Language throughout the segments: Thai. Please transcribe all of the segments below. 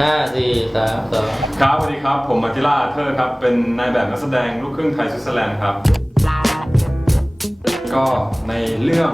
ห้าสี่สามสองครับสวัสดีครับ ผมมาติล่าเทอร์ครับ เป็นนายแบบนักแสดงลูกครึ่งไทยสวิตเซอร์แลนด์ครับ ก็ในเรื่อง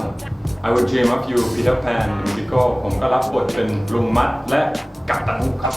I Will Dream of You Peter Pan Musical ผมก็รับบทเป็นลุงมัดและกัปตันฮุกครับ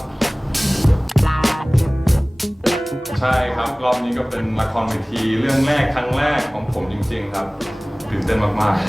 ใช่ครับรอบนี้ก็เป็นละครเวทีเรื่องแรกครั้งแรกของผมจริงๆครับตื่นเต้นมากๆ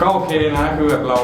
ก็โอเคนะคือแบบเรา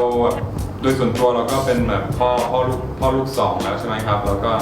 โดยส่วนตัวเราก็เป็นแบบพ่อพ่อลูกพ่อลูกสองแล้วใช่ไหมครับ แล้วก็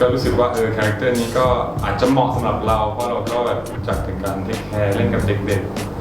ก็รู้สึกว่าเออคาแรคเตอร์นี้ก็อาจจะเหมาะสำหรับเราเพราะเราก็แบบรู้จักถึงการเทคแคร์เล่นกับเด็ก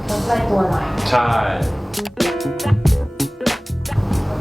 ต้องใกล้ตัวหน่อยๆ ใช่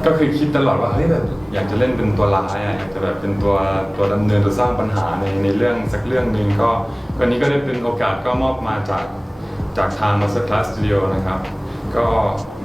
ก็คือคิดตลอดว่าเฮ้ยแบบอยากจะเล่นเป็นตัวร้ายอะอยากจะแบบเป็นตัวตัวดำเนินตัวสร้างปัญหาในในเรื่องสักเรื่องหนึ่งก็วันนี้ก็ได้เป็นโอกาสก็มอบมาจากจากทาง Master Class Studio นะครับ ก็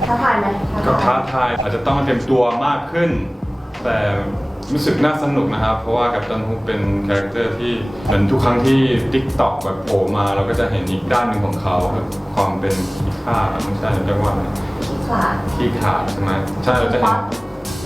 ท้าทายไหมก็ท้าทายอาจจะต้องเตรียมตัวมากขึ้น แต่รู้สึกน่าสนุกนะครับ เพราะว่ากับตันฮุกเป็นคาแรคเตอร์ที่เหมือนทุกครั้งที่ t ิ k t o k แบบโผล่มาเราก็จะเห็นอีกด้านหนึ่งของเขาแบบความเป็นขี้ข้าไม่ใช่เรียกว่าอะไรขี้ขลาดขี้ขาดใช่ไหมใช่เราจะเห็น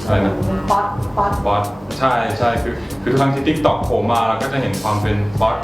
อะไรนะป๊อตป๊อตบอสใช่ใช่คือคือทุกครั้งที่ t ิ k t o k โผล่มาเราก็จะเห็นความเป็นบอส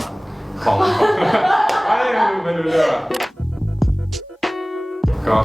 ของไม่รู้ไม่รู้เรื่องอะ ก็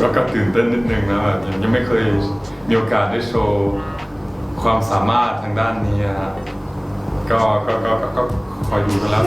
ก็ก็ตื่นเต้นนิดนึงนะแบบยังไม่เคยมีโอกาสได้โชว์ความสามารถทางด้านนี้นะก็ก็ก็ก็ก็คอยดูกันแล้ว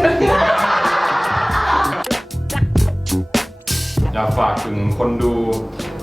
อยากฝากถึงคนดู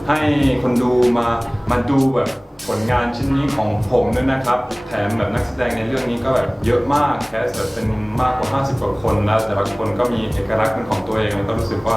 ให้คนดูมามาดูแบบผลงานชิ้นนี้ของผมด้วยนะครับ แถมแบบนักแสดงในเรื่องนี้ก็แบบเยอะมากแคสแบบเป็นมากกว่า 50 กว่าคนแล้วแต่ละคนก็มีเอกลักษณ์เป็นของตัวเองแล้วก็รู้สึกว่า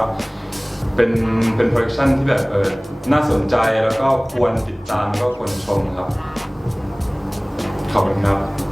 เป็นเป็นโปรดักชันที่แบบเออน่าสนใจแล้วก็ควรติดตามแล้วก็ควรชมครับ ขอบคุณครับ